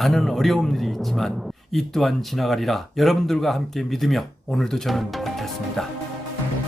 많은 어려움들이 있지만 이 또한 지나가리라 여러분들과 함께 믿으며 오늘도 저는 버텼습니다.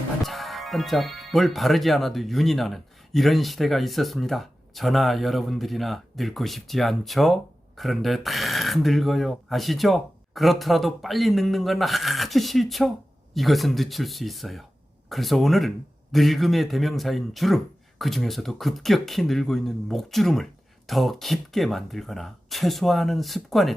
반짝반짝 뭘 바르지 않아도 윤이 나는 이런 시대가 있었습니다. 저나 여러분들이나 늙고 싶지 않죠? 그런데 다 늙어요. 아시죠? 그렇더라도 빨리 늙는 건 아주 싫죠? 이것은 늦출 수 있어요. 그래서 오늘은 늙음의 대명사인 주름, 그 중에서도 급격히 늘고 있는 목주름을 더 깊게 만들거나 최소화하는 습관에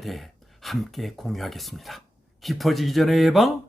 대해 함께 공유하겠습니다. 깊어지기 전에 예방?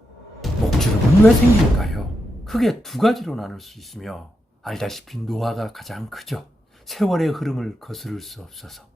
목주름은 왜 생길까요? 크게 두 가지로 나눌 수 있으며 알다시피 노화가 가장 크죠. 세월의 흐름을 거스를 수 없어서.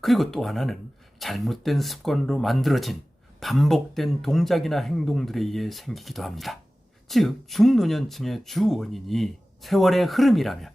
그리고 또 하나는 잘못된 습관으로 만들어진 반복된 동작이나 행동들에 의해 생기기도 합니다. 즉, 중노년층의 주 원인이 세월의 흐름이라면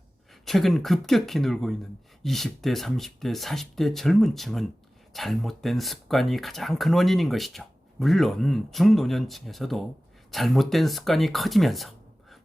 최근 급격히 늘고 있는 20대, 30대, 40대 젊은 층은 잘못된 습관이 가장 큰 원인인 것이죠. 물론 중노년층에서도 잘못된 습관이 커지면서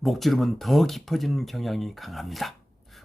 목주름은 더 깊어지는 경향이 강합니다.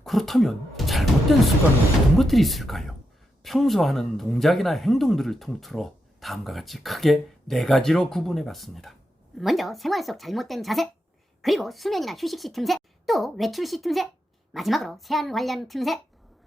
그렇다면 잘못된 습관은 어떤 것들이 있을까요? 평소 하는 동작이나 행동들을 통틀어 다음과 같이 크게 네 가지로 구분해 봤습니다. 먼저 생활 속 잘못된 자세, 그리고 수면이나 휴식 시 틈새, 또 외출 시 틈새, 마지막으로 세안 관련 틈새.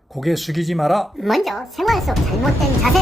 고개 숙이지 마라. 먼저 생활 속 잘못된 자세.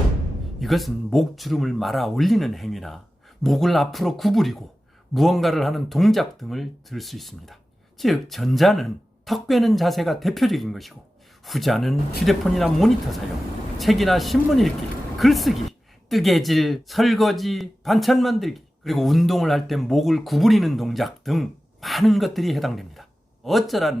이것은 목 주름을 말아 올리는 행위나 목을 앞으로 구부리고 무언가를 하는 동작 등을 들 수 있습니다. 즉, 전자는 턱 빼는 자세가 대표적인 것이고, 후자는 휴대폰이나 모니터 사용, 책이나 신문 읽기, 글쓰기, 뜨개질, 설거지, 반찬 만들기, 그리고 운동을 할 때 목을 구부리는 동작 등 많은 것들이 해당됩니다. 어쩌란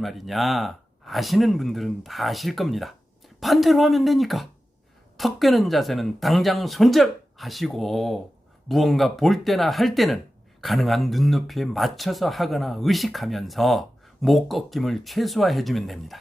말이냐? 아시는 분들은 다 아실 겁니다. 반대로 하면 되니까. 턱 깨는 자세는 당장 손절하시고 무언가 볼 때나 할 때는 가능한 눈높이에 맞춰서 하거나 의식하면서 목 꺾임을 최소화해 주면 됩니다.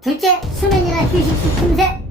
둘째, 수면이나 휴식 시 틈새.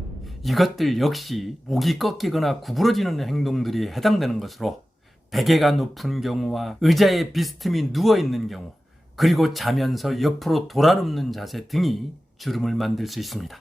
이것들 역시 목이 꺾이거나 구부러지는 행동들이 해당되는 것으로 베개가 높은 경우와 의자에 비스듬히 누워 있는 경우 그리고 자면서 옆으로 돌아눕는 자세 등이 주름을 만들 수 있습니다.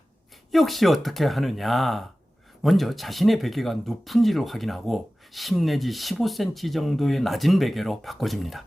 역시 어떻게 하느냐? 먼저 자신의 베개가 높은지를 확인하고 10 내지 15cm 정도의 낮은 베개로 바꿔줍니다.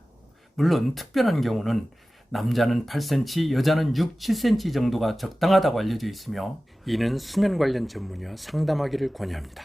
물론 특별한 경우는 남자는 8cm, 여자는 6, 7cm 정도가 적당하다고 알려져 있으며 이는 수면 관련 전문의와 상담하기를 권유합니다.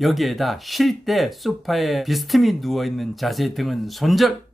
여기에다 쉴 때 소파에 비스듬히 누워있는 자세 등은 손절,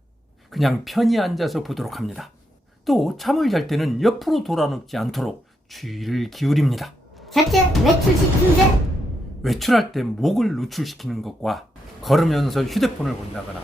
그냥 편히 앉아서 보도록 합니다. 또 잠을 잘 때는 옆으로 돌아눕지 않도록 주의를 기울입니다. 셋째, 외출 시 틈새. 외출할 때 목을 노출시키는 것과 걸으면서 휴대폰을 본다거나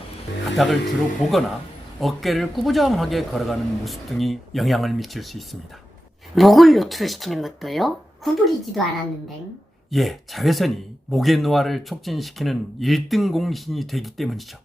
바닥을 주로 보거나 어깨를 꾸부정하게 걸어가는 모습 등이 영향을 미칠 수 있습니다. 목을 노출시키는 것도요? 구부리지도 않았는데. 예, 자외선이 목의 노화를 촉진시키는 1등 공신이 되기 때문이죠.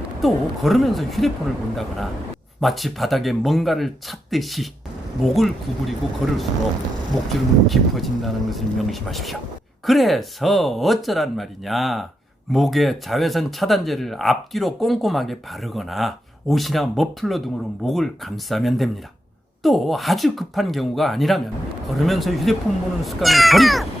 또 걸으면서 휴대폰을 본다거나 마치 바닥에 뭔가를 찾듯이 목을 구부리고 걸을수록 목주름은 깊어진다는 것을 명심하십시오. 그래서 어쩌란 말이냐. 목에 자외선 차단제를 앞뒤로 꼼꼼하게 바르거나 옷이나 머플러 등으로 목을 감싸면 됩니다. 또 아주 급한 경우가 아니라면 걸으면서 휴대폰 보는 습관을 버리고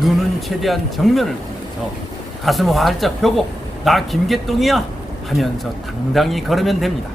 눈은 최대한 정면을 보면서 가슴 활짝 펴고 나 김개똥이야 하면서 당당히 걸으면 됩니다.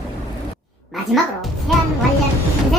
마지막으로 세안 관련 틈새.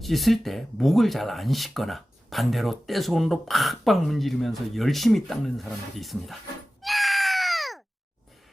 씻을 때 목을 잘 안 씻거나 반대로 떼수건으로 팍팍 문지르면서 열심히 닦는 사람들이 있습니다.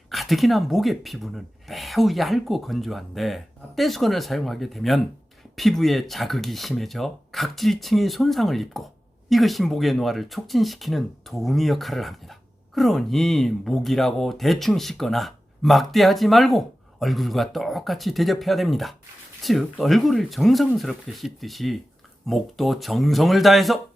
가뜩이나 목의 피부는 매우 얇고 건조한데 떼수건을 사용하게 되면 피부에 자극이 심해져 각질층이 손상을 입고 이것이 목의 노화를 촉진시키는 도우미 역할을 합니다. 그러니 목이라고 대충 씻거나 막대하지 말고 얼굴과 똑같이 대접해야 됩니다. 즉 얼굴을 정성스럽게 씻듯이 목도 정성을 다해서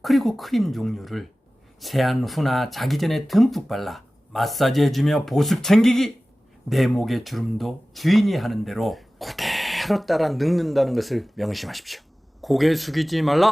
그리고 크림 종류를 세안 후나 자기 전에 듬뿍 발라 마사지해주며 보습 챙기기 내 목의 주름도 주인이 하는 대로 그대로 따라 늙는다는 것을 명심하십시오. 고개 숙이지 말라.